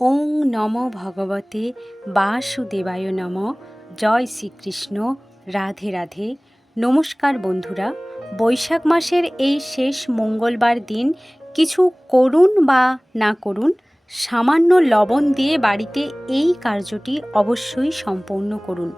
ওং নম ভগবতে বাসুদেবায় নম। জয় শ্রীকৃষ্ণ। রাধে রাধে। নমস্কার বন্ধুরা, বৈশাখ মাসের এই শেষ মঙ্গলবার দিন কিছু করুন বা না করুন, সামান্য লবণ দিয়ে বাড়িতে এই কার্যটি অবশ্যই সম্পূর্ণ করুন।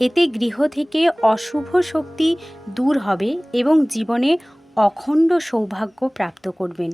এতে গৃহ থেকে অশুভ শক্তি দূর হবে এবং জীবনে অখণ্ড সৌভাগ্য প্রাপ্ত করবেন।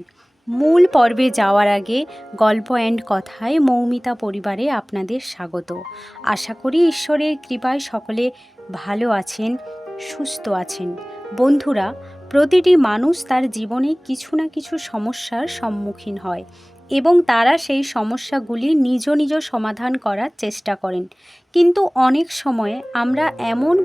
মূল পর্বে যাওয়ার আগে গল্প অ্যান্ড কথায় মৌমিতা পরিবারে আপনাদের স্বাগত। আশা করি ঈশ্বরের কৃপায় সকলে ভালো আছেন, সুস্থ আছেন। বন্ধুরা, প্রতিটি মানুষ তার জীবনে কিছু না কিছু সমস্যার সম্মুখীন হয়। এবং তারা সেই সমস্যাগুলি নিজ নিজ সমাধান করার চেষ্টা করেন। কিন্তু অনেক সময় আমরা এমন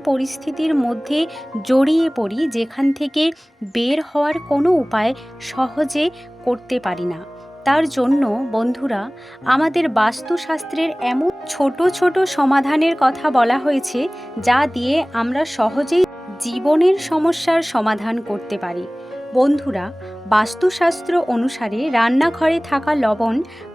পরিস্থিতির মধ্যে জড়িয়ে পড়ি যেখান থেকে বের হওয়ার কোনো উপায় সহজে করতে পারি না। তার জন্য বন্ধুরা, আমাদের বাস্তুশাস্ত্রের এমন ছোট ছোট সমাধানের কথা বলা হয়েছে যা দিয়ে আমরা সহজেই জীবনের সমস্যার সমাধান করতে পারি। বন্ধুরা বাস্তুশাস্ত্র অনুসারে রান্নাঘরে থাকা লবণ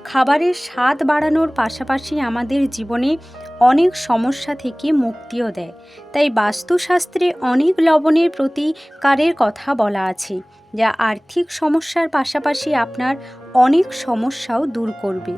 খাবারের স্বাদ বাড়ানোর পাশাপাশি আমাদের জীবনে অনেক সমস্যা থেকে মুক্তিও দেয়। তাই বাস্তুশাস্ত্রে অনেক লবণের প্রতিকারের কথা বলা আছে, যা আর্থিক সমস্যার পাশাপাশি আপনার অনেক সমস্যাও দূর করবে।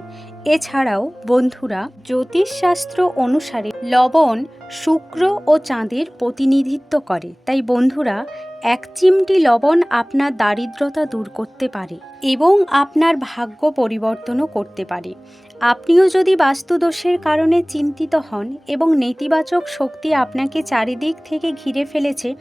এছাড়াও, বন্ধুরা, জ্যোতিষশাস্ত্র অনুসারে লবণ শুক্র ও চাঁদের প্রতিনিধিত্ব করে। তাই বন্ধুরা, এক চিমটি লবণ আপনার দারিদ্রতা দূর করতে পারে এবং আপনার ভাগ্য পরিবর্তনও করতে পারে। আপনিও যদি বাস্তুদোষের কারণে চিন্তিত হন এবং নেতিবাচক শক্তি আপনাকে চারিদিক থেকে ঘিরে ফেলেছে,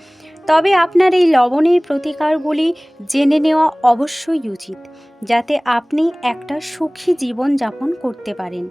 তবে আপনার এই লবণের প্রতিকারগুলি জেনে নেওয়া অবশ্যই উচিত, যাতে আপনি একটা সুখী জীবন যাপন করতে পারেন।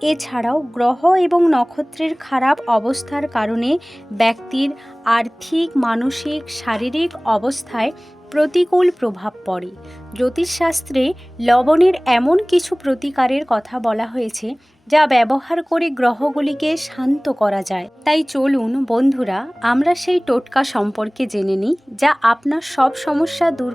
এছাড়াও গ্রহ এবং নক্ষত্রের খারাপ অবস্থার কারণে ব্যক্তির আর্থিক, মানসিক, শারীরিক অবস্থায় প্রতিকূল প্রভাব পড়ে। জ্যোতিষশাস্ত্রে লবণের এমন কিছু প্রতিকারের কথা বলা হয়েছে, যা ব্যবহার করে গ্রহগুলিকে শান্ত করা যায়। তাই চলুন বন্ধুরা, আমরা সেই টোটকা সম্পর্কে জেনে নিই, যা আপনার সব সমস্যা দূর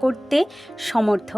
করতে সমর্থ।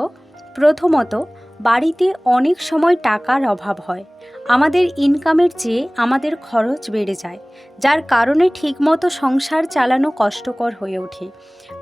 প্রথমত, বাড়িতে অনেক সময় টাকার অভাব হয়। আমাদের ইনকামের চেয়ে আমাদের খরচ বেড়ে যায়, যার কারণে ঠিকমতো সংসার চালানো কষ্টকর হয়ে ওঠে।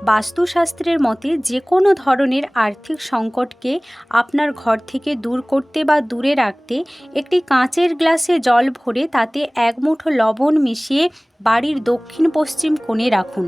বাস্তুশাস্ত্রের মতে যে কোনো ধরনের আর্থিক সংকটকে আপনার ঘর থেকে দূর করতে বা দূরে রাখতে, একটি কাঁচের গ্লাসে জল ভরে তাতে এক মুঠো লবণ মিশিয়ে বাড়ির দক্ষিণ পশ্চিম কোণে রাখুন।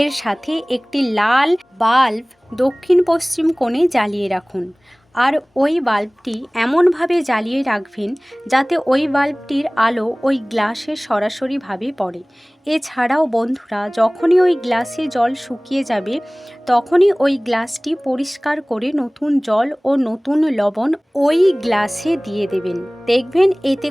এর সাথে একটি লাল বাল্ব দক্ষিণ পশ্চিম কোণে জ্বালিয়ে রাখুন। আর ওই বাল্বটি এমনভাবে জ্বালিয়ে রাখবেন যাতে ওই বাল্বটির আলো ওই গ্লাসে সরাসরিভাবে পড়ে। এছাড়াও বন্ধুরা, যখনই ওই গ্লাসে জল শুকিয়ে যাবে, তখনই ওই গ্লাসটি পরিষ্কার করে নতুন জল ও নতুন লবণ ওই গ্লাসে দিয়ে দেবেন। দেখবেন এতে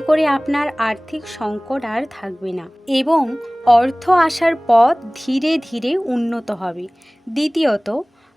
করে আপনার আর্থিক সংকট আর থাকবে না এবং অর্থ আসার পথ ধীরে ধীরে উন্নত হবে। দ্বিতীয়ত,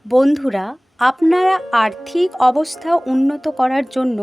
বন্ধুরা আপনারা আর্থিক অবস্থা উন্নত করার জন্য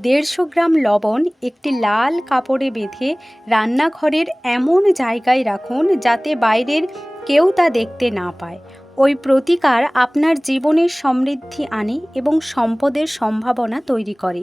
দেড়শো গ্রাম লবণ একটি লাল কাপড়ে বেঁধে রান্নাঘরের এমন জায়গায় রাখুন যাতে বাইরের কেউ তা দেখতে না পায়। ওই প্রতিকার আপনার জীবনের সমৃদ্ধি আনে এবং সম্পদের সম্ভাবনা তৈরি করে।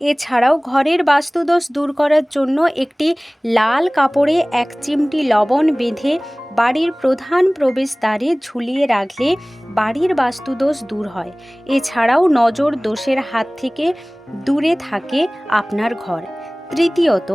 এছাড়াও ঘরের বাস্তুদোষ দূর করার জন্য একটি লাল কাপড়ে এক চিমটি লবণ বেঁধে বাড়ির প্রধান প্রবেশদ্বারে ঝুলিয়ে রাখলে বাড়ির বাস্তুদোষ দূর হয়। এছাড়াও নজর দোষের হাত থেকে দূরে থাকে আপনার ঘর। তৃতীয়ত,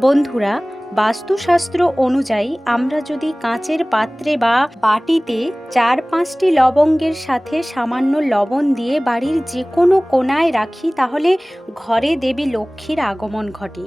বন্ধুরা, বাস্তুশাস্ত্র অনুযায়ী আমরা যদি কাঁচের পাত্রে বা বাটিতে চার পাঁচটি লবঙ্গের সাথে সামান্য লবণ দিয়ে বাড়ির যে কোনো কোনায় রাখি, তাহলে ঘরে দেবী লক্ষ্মীর আগমন ঘটে।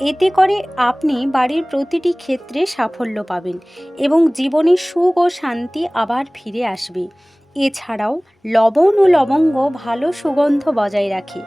এতে করে আপনি বাড়ির প্রতিটি ক্ষেত্রে সাফল্য পাবেন এবং জীবনে সুখ ও শান্তি আবার ফিরে আসবে। এছাড়াও লবণ ও লবঙ্গ ভালো সুগন্ধ বজায় রাখে।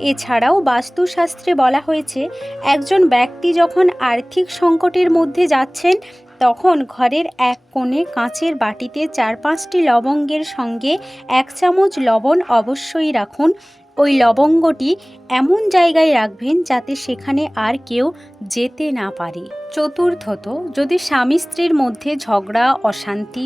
এছাড়াও বাস্তুশাস্ত্রে বলা হয়েছে, একজন ব্যক্তি যখন আর্থিক সংকটের মধ্যে যাচ্ছেন, তখন ঘরের এক কোণে কাঁচের বাটিতে চার পাঁচটি লবঙ্গের সঙ্গে এক চামচ লবণ অবশ্যই রাখুন। ওই লবঙ্গটি এমন জায়গায় রাখবেন যাতে সেখানে আর কেউ যেতে না পারে। চতুর্থত, যদি স্বামী স্ত্রীর মধ্যে ঝগড়া, অশান্তি,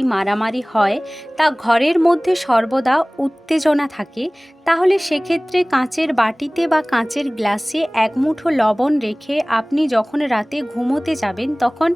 মারামারি হয়, তা ঘরের মধ্যে সর্বদা উত্তেজনা থাকে, তাহলে সেক্ষেত্রে কাঁচের বাটিতে বা কাঁচের গ্লাসে এক মুঠো লবণ রেখে আপনি যখন রাতে ঘুমোতে যাবেন, তখন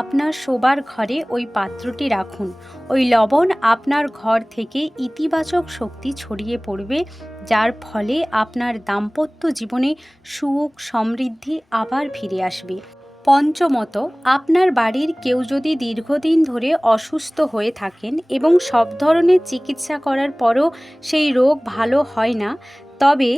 আপনার শোবার ঘরে ওই পাত্রটি রাখুন। ওই লবণ আপনার ঘর থেকে ইতিবাচক শক্তি ছড়িয়ে পড়বে যার ফলে আপনার দাম্পত্য জীবনে সুখ সমৃদ্ধি আবার ফিরে আসবে। পঞ্চমত, আপনার বাড়ির কেউ যদি দীর্ঘদিন ধরে অসুস্থ হয়ে থাকেন এবং সব ধরনের চিকিৎসা করার পরও সেই রোগ ভালো হয় না তবে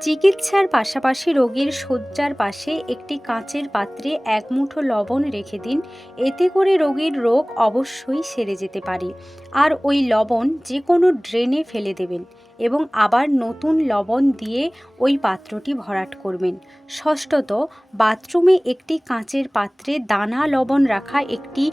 চিকিৎসার পাশাপাশি রোগীর শয্যার পাশে একটি কাঁচের পাত্রে এক মুঠো লবণ রেখে দিন, এতে করে রোগীর রোগ অবশ্যই সেরে যেতে পারে। আর ওই লবণ যে কোনো ড্রেনে ফেলে দেবেন এবং আবার নতুন লবণ দিয়ে ওই পাত্রটি ভরাট করবেন। ষষ্ঠত, বাথরুমে একটি কাঁচের পাত্রে দানা লবণ রাখা একটি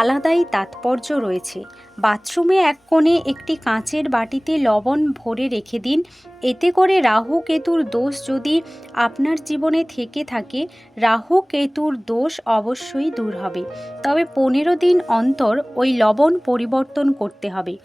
আলাদাই তাৎপর্য রয়েছে। বাথরুমে এক কোণে একটি কাঁচের বাটিতে লবণ ভরে রেখে দিন। এতে করে রাহু কেতুর দোষ যদি আপনার জীবনে থেকে থাকে, রাহু কেতুর দোষ অবশ্যই দূর হবে। তবে পনেরো দিন অন্তর ওই লবণ পরিবর্তন করতে হবে।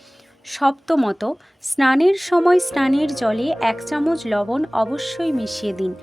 সপ্তমত, স্নানের সময় স্নানের জলে এক চামচ লবণ অবশ্যই মিশিয়ে দিন।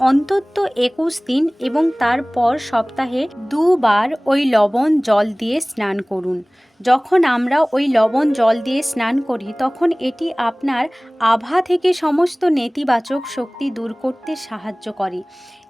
অন্তত একুশ দিন এবং তারপর সপ্তাহে দুবার ওই লবণ জল দিয়ে স্নান করুন। যখন আমরা ওই লবণ জল দিয়ে স্নান করি, তখন এটি আপনার আভা থেকে সমস্ত নেতিবাচক শক্তি দূর করতে সাহায্য করে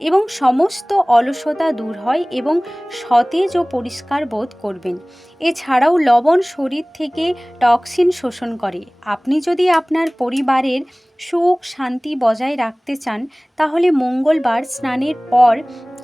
এবং সমস্ত অলসতা দূর হয় এবং সতেজ ও পরিষ্কার বোধ করবেন। এছাড়াও লবণ শরীর থেকে টক্সিন শোষণ করে। আপনি যদি আপনার পরিবারের সুখ শান্তি বজায় রাখতে চান, তাহলে মঙ্গলবার স্নানের পর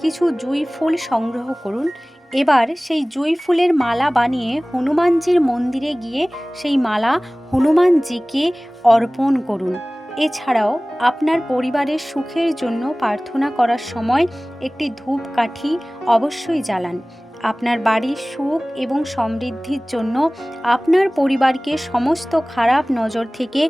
কিছু জুঁই ফুল সংগ্রহ করুন এবার সেই জুঁই ফুলের মালা বানিয়ে হনুমানজির মন্দিরে গিয়ে সেই মালা হনুমানজিকে অর্পণ করুন। এছাড়াও আপনার পরিবারের সুখের জন্য প্রার্থনা করার সময় একটি ধূপকাঠি অবশ্যই জ্বালান। আপনার বাড়ির সুখ এবং সমৃদ্ধির জন্য আপনার পরিবারকে সমস্ত খারাপ নজর থেকে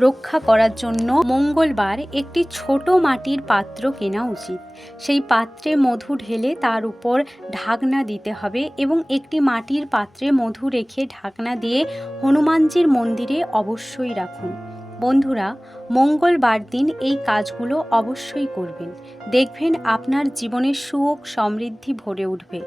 রক্ষা করার জন্য মঙ্গলবার একটি ছোট মাটির পাত্র কেনা উচিত। সেই পাত্রে মধু ঢেলে তার উপর ঢাকনা দিতে হবে এবং একটি মাটির পাত্রে মধু রেখে ঢাকনা দিয়ে হনুমানজির মন্দিরে অবশ্যই রাখুন। বন্ধুরা, মঙ্গলবার দিন এই কাজগুলো অবশ্যই করবেন। দেখবেন আপনার জীবনের সুখ, সমৃদ্ধি ভরে উঠবে।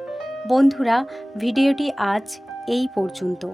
বন্ধুরা, ভিডিওটি আজ এই পর্যন্ত।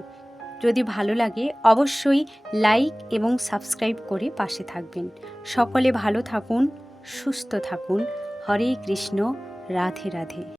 যদি ভালো লাগে, অবশ্যই লাইক এবং সাবস্ক্রাইব করে পাশে থাকবেন। সকলে ভালো থাকুন, সুস্থ থাকুন। হরে কৃষ্ণ, রাধে রাধে।